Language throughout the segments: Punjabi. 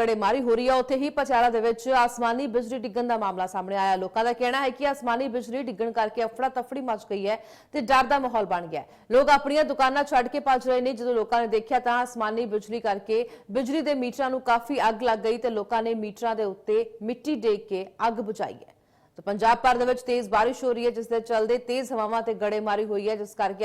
ਗੜੇਮਾਰੀ ਹੋ ਰਹੀ ਹੈ ਉੱਥੇ ਹੀ ਪਚਾਰਾ ਦੇ ਵਿੱਚ ਆਸਮਾਨੀ ਬਿਜਲੀ ਡਿੱਗਣ ਦਾ ਮਾਮਲਾ ਸਾਹਮਣੇ ਆਇਆ। ਲੋਕਾਂ ਦਾ ਕਹਿਣਾ ਹੈ ਕਿ ਆਸਮਾਨੀ ਬਿਜਲੀ ਡਿੱਗਣ ਕਰਕੇ ਅਫੜਾ ਤਫੜੀ ਮਚ ਗਈ ਹੈ ਤੇ ਡਰ ਦਾ ਮਾਹੌਲ ਬਣ ਗਿਆ ਲੋਕ ਆਪਣੀਆਂ ਦੁਕਾਨਾਂ ਛੱਡ ਕੇ ਭੱਜ ਰਹੇ ਨੇ। ਜਦੋਂ ਲੋਕਾਂ ਨੇ ਦੇਖਿਆ ਤਾਂ ਆਸਮਾਨੀ ਬਿਜਲੀ ਕਰਕੇ ਬਿਜਲੀ ਦੇ ਮੀਟਰਾਂ ਨੂੰ ਕਾਫੀ ਅੱਗ ਲੱਗ ਗਈ ਤੇ ਲੋਕਾਂ ਨੇ ਮੀਟਰਾਂ ਦੇ ਉੱਤੇ ਮਿੱਟੀ ਡੇਕ ਕੇ ਅੱਗ ਬੁਝਾਈ ਹੈ। ਤਾਂ ਪੰਜਾਬ ਭਰ ਦੇ ਵਿੱਚ ਤੇਜ਼ ਬਾਰਿਸ਼ ਹੋ ਰਹੀ ਹੈ, ਜਿਸ ਦੇ ਚੱਲਦੇ ਤੇਜ਼ ਹਵਾਵਾਂ ਤੇ ਗੜੇਮਾਰੀ ਹੋਈ ਹੈ, ਜਿਸ ਕਰਕੇ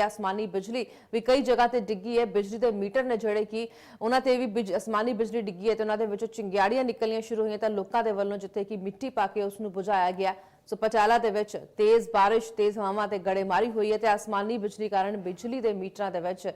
ਆਸਮਾਨੀ ਬਿਜਲੀ ਵੀ ਕਈ ਜਗ੍ਹਾ ਤੇ ਡਿੱਗੀ ਹੈ। ਬਿਜਲੀ ਦੇ ਮੀਟਰ ਨੇ ਜਿਹੜੇ ਕਿ ਉਹਨਾਂ ਤੇ ਵੀ ਬਿਜ- ਆਸਮਾਨੀ ਬਿਜਲੀ ਡਿੱਗੀ ਹੈ ਤੇ ਉਹਨਾਂ ਦੇ ਵਿੱਚੋਂ ਚਿੰਗਿਆੜੀਆਂ ਨਿਕਲਣੀਆਂ ਸ਼ੁਰੂ ਹੋਈਆਂ ਤਾਂ ਲੋਕਾਂ ਦੇ ਵੱਲੋਂ ਜਿੱਥੇ ਕਿ ਮਿੱਟੀ ਪਾ ਕੇ ਉਸ ਨੂੰ ਬੁਝਾਇਆ ਗਿਆ। ਸੋ ਪਟਿਆਲਾ ਦੇ ਵਿੱਚ ਤੇਜ਼ ਬਾਰਿਸ਼, ਤੇਜ਼ ਹਵਾਵਾਂ ਤੇ ਗੜੇਮਾਰੀ ਹੋਈ ਹੈ ਤੇ ਆਸਮਾਨੀ ਬਿਜਲੀ ਕਾਰਨ ਬਿਜਲੀ ਦੇ ਮੀਟਰਾਂ ਦੇ ਵਿੱਚ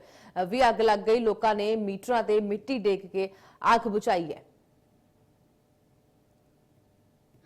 ਵੀ ਅੱਗ ਲੱਗ ਗਈ। ਲੋਕਾਂ ਨੇ ਮੀਟਰਾਂ ਤੇ ਮਿੱਟੀ ਡੇਕ ਕੇ ਅੱਗ ਬੁਝਾਈ ਹੈ।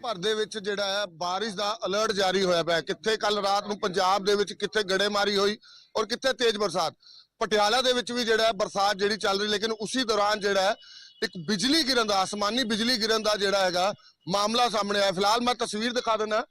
ਭਰ ਦੇ ਵਿੱਚ ਜਿਹੜਾ ਹੈ ਬਾਰਿਸ਼ ਦਾ ਅਲਰਟ ਜਾਰੀ ਹੋਇਆ ਪਿਆ। ਕਿੱਥੇ ਕੱਲ ਰਾਤ ਨੂੰ ਪੰਜਾਬ ਦੇ ਵਿੱਚ ਕਿੱਥੇ ਗੜੇਮਾਰੀ ਹੋਈ ਔਰ ਕਿੱਥੇ ਤੇਜ਼ ਬਰਸਾਤ? ਪਟਿਆਲਾ ਦੇ ਵਿੱਚ ਵੀ ਜਿਹੜਾ ਬਰਸਾਤ ਜਿਹੜੀ ਚੱਲ ਰਹੀ ਲੇਕਿਨ ਉਸੇ ਦੌਰਾਨ ਜਿਹੜਾ ਇੱਕ ਬਿਜਲੀ ਗਿਰਨ ਦਾ ਆਸਮਾਨੀ ਬਿਜਲੀ ਗਿਰਨ ਦਾ ਜਿਹੜਾ ਹੈਗਾ ਮਾਮਲਾ ਸਾਹਮਣੇ ਆਇਆ। ਫਿਲਹਾਲ ਮੈਂ ਤਸਵੀਰ ਦਿਖਾ ਦਿੰਦਾ।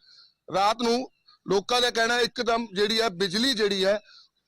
ਰਾਤ ਨੂੰ ਲੋਕਾਂ ਦਾ ਕਹਿਣਾ ਹੈ ਇੱਕਦਮ ਜਿਹੜੀ ਹੈ ਬਿਜਲੀ ਜਿਹੜੀ ਹੈ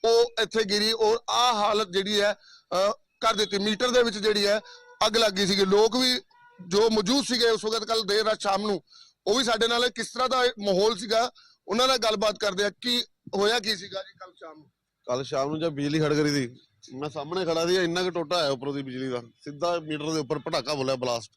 ਉਹ ਇੱਥੇ ਗਿਰੀ ਔਰ ਆ ਹਾਲਤ ਜਿਹੜੀ ਹੈ ਅਹ, ਕਰ ਦਿੱਤੀ। ਮੀਟਰ ਦੇ ਵਿੱਚ ਜਿਹੜੀ ਹੈ ਅੱਗ ਲੱਗ ਗਈ ਸੀਗੀ। ਲੋਕ ਵੀ ਜੋ ਮੌਜੂਦ ਸੀਗੇ ਉਸ ਵਕਤ ਕੱਲ ਦੇਰ ਰਾਤ ਸ਼ਾਮ ਨੂੰ ਉਹ ਵੀ ਸਾਡੇ ਨਾਲ ਕਿਸ ਤਰ੍ਹਾਂ ਦਾ ਮਾਹੌਲ ਸੀਗਾ ਉਹਨਾਂ ਨਾਲ ਗੱਲਬਾਤ ਕਰਦੇ ਆ ਕਿ ਹੋਇਆ ਕੀ ਸੀਗਾ ਜੀ ਕੱਲ ਸ਼ਾਮ ਨੂੰ ਕੱਲ ਸ਼ਾਮ ਨੂੰ ਜਦ ਬਿਜਲੀ ਖੜਕ ਰਹੀ ਸੀ ਮੈਂ ਸਾਹਮਣੇ ਖੜਾ ਸੀ ਇੰਨਾ ਕੁ ਟੋਟਾ ਆਇਆ ਉੱਪਰੋਂ ਦੀ ਬਿਜਲੀ ਦਾ ਸਿੱਧਾ ਮੀਟਰ ਦੇ ਉੱਪਰ ਪਟਾਕਾ ਬੋਲਿਆ ਬਲਾਸਟ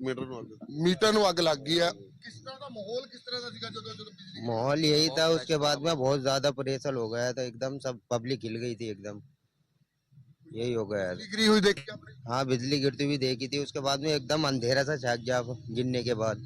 ਮੀਟਰ ਨੂੰ ਅੱਗ ਮੀਟਰ ਨੂੰ ਅੱਗ ਲੱਗ ਗਈ ਹੈ ਕਿਸ ਤਰ੍ਹਾਂ ਦਾ ਮਾਹੌਲ ਕਿਸ ਤਰ੍ਹਾਂ ਦਾ ਸੀਗਾ ਜਦੋਂ ਜਦੋਂ ਬਿਜਲੀ माहौल यही था उसके बाद में बहुत ज्यादा प्रेशर हो गया था एकदम सब पब्लिक हिल गई थी एकदम यही हो गया ਬਿਜਲੀ ਗਿਰੀ ਹੋਈ ਦੇਖ ਕੇ ਆਪਣੇ हाँ बिजली गिरती हुई देखी थी उसके बाद में एकदम अंधेरा सा छाक गया गिरने के बाद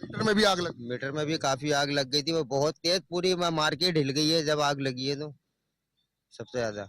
ਮੀਟਰ में भी आग लगी मीटर में भी काफी आग लग गई थी वो बहुत तेज पूरी मा- मार्केट हिल गई है जब आग लगी है तो सबसे ज्यादा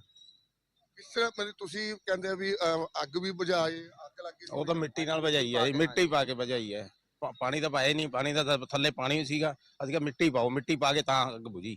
ਕਿਸ ਤਰ੍ਹਾਂ ਮਤਲਬ ਤੁਸੀਂ ਕਹਿੰਦੇ ਆ ਵੀ ਅਹ, ਅੱਗ ਵੀ ਬੁਝਾਏ ਅੱਗ ਲੱਗੀ ਉਹ ਤਾਂ ਮਿੱਟੀ ਨਾਲ ਭਜਾਈ ਹੈ ਜੀ ਮਿੱਟੀ ਪਾ ਕੇ ਭਜਾਈ ਹੈ ਪਾ- ਪਾਣੀ ਤਾਂ ਪਾਇਆ ਹੀ ਨਹੀਂ ਪਾਣੀ ਦਾ ਤਾਂ ਥੱਲੇ ਪਾਣੀ ਵੀ ਸੀਗਾ ਅਸੀਂ ਕਿਹਾ ਮਿੱਟੀ ਪਾਓ ਮਿੱਟੀ ਪਾ ਕੇ ਤਾਂ ਅੱਗ ਬੁਝੀ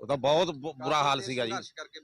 ਉਹ ਤਾਂ ਬਹੁਤ ਬੁ- ਬੁਰਾ ਹਾਲ ਸੀਗਾ ਜੀ ਸੰਘਰਸ਼ ਕਰਕੇ ਬੁਝੀ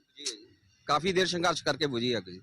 ਹੈ ਜੀ ਕਾਫੀ ਦੇਰ ਸੰਘਰਸ਼ ਕਰਕੇ ਬੁਝੀ ਅੱਗ ਜੀ।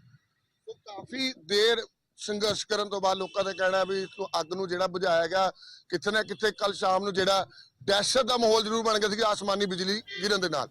ਉਹ ਕਾਫੀ ਦੇਰ ਸੰਘਰਸ਼ ਕਰਨ ਤੋਂ ਬਾਅਦ ਲੋਕਾਂ ਦਾ ਕਹਿਣਾ ਵੀ ਇਸ ਨੂੰ ਅੱਗ ਨੂੰ ਜਿਹੜਾ ਬੁਝਾਇਆ ਗਿਆ ਕਿਤੇ ਨਾ ਕਿਤੇ ਕੱਲ ਸ਼ਾਮ ਨੂੰ ਜਿਹੜਾ ਦਹਿਸ਼ਤ ਦਾ ਮਾਹੌਲ ਜ਼ਰੂਰ ਬਣ ਗਿਆ ਸੀ ਆਸਮਾਨੀ ਬਿਜਲੀ ਗਿਰਨ ਦੇ ਨਾਲ।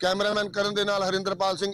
ਕੈਮਰਾਮੈਨ ਕਰਨ ਦੇ ਨਾਲ ਹਰਿੰਦਰਪਾਲ ਸਿੰਘ